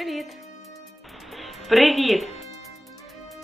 Привіт! Привіт!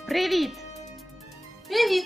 Привіт! Привіт!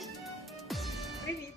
Привіт!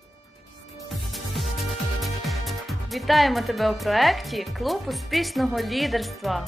Вітаємо тебе у проєкті Клуб успішного лідерства.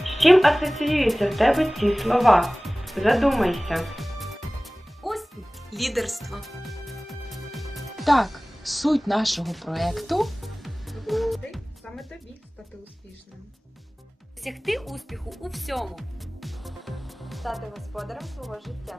З чим асоціюються в тебе ці слова? Задумайся. Успіх! Лідерство. Так, суть нашого допомогти саме тобі стати успішним. Досягти успіху у всьому. стати господарем свого життя.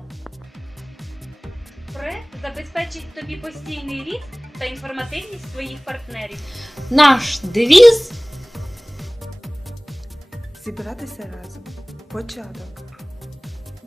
Проект забезпечить тобі постійний ріст та інформативність твоїх партнерів. Наш девіз Зібратися разом. Початок.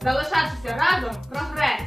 Залишатися разом прогрес.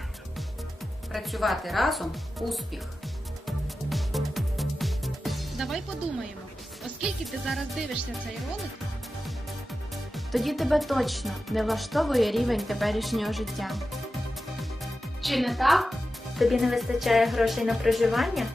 Працювати разом успіх. Давай подумаємо, оскільки ти зараз дивишся цей ролик, Тоді тебе точно не влаштовує рівень теперішнього життя. Чи не так? Тобі не вистачає грошей на проживання?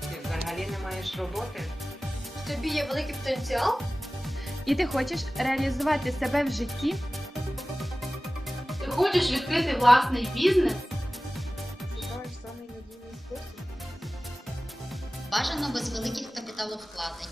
Ти взагалі не маєш роботи? в тобі є великий потенціал. і ти хочеш реалізувати себе в житті, Ти хочеш відкрити власний бізнес? Шукаєш самий надійний спосіб. Бажано без великих капіталовкладень.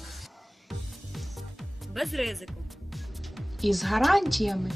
Без ризику. Із гарантіями.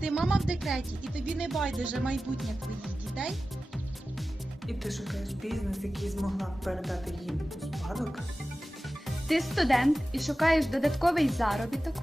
ти мама в декреті, і тобі не байдуже майбутнє твоїх дітей. І ти шукаєш бізнес, який змогла б передати їм у спадок. Ти студент і шукаєш додатковий заробіток.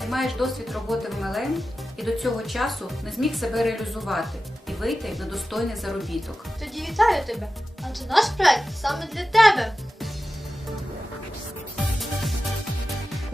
Ти маєш досвід роботи в МЛМ і до цього часу не зміг себе реалізувати і вийти на достойний заробіток. Тоді вітаю тебе. Адже наш проект саме для тебе.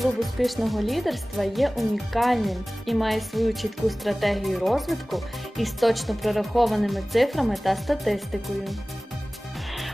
Клуб успішного лідерства є унікальним і має свою чітку стратегію розвитку із точно прорахованими цифрами та статистикою.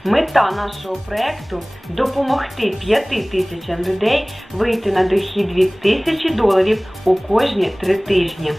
Мета нашого проекту допомогти 5 тисячам людей вийти на дохід від тисячі доларів у кожні три тижні.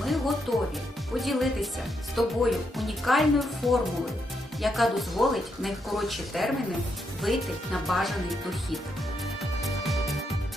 Ми готові поділитися з тобою унікальною формулою, яка дозволить в найкоротші терміни вийти на бажаний дохід.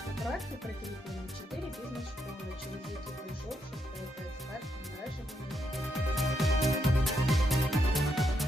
У прикріплені 4 бізнес-школи, через які пройшовши стаєте експертом мережі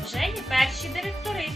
Вже є перші директори.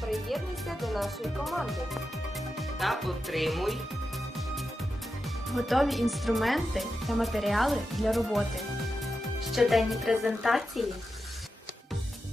Приєднуйся до нашої команди. Та отримуй. Готові інструменти та матеріали для роботи. Щоденні презентації.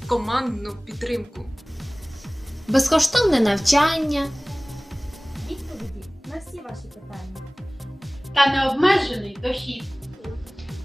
Командну підтримку. Безкоштовне навчання. Відповіді на всі ваші питання. Та необмежений дохід.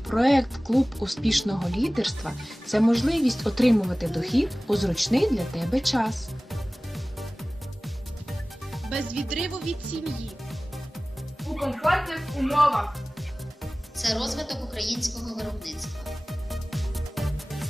Проект Клуб успішного лідерства це можливість отримувати дохід у зручний для тебе час. Без відриву від сім'ї. У комфортних умовах. Це розвиток українського виробництва.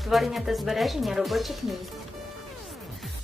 Створення та збереження робочих місць.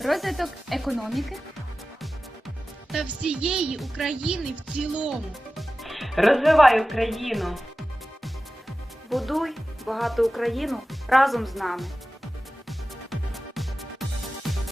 Розвиток економіки та всієї України в цілому. Розвивай Україну! Будуй багату Україну разом з нами.